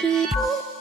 Thank.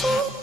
Thank you.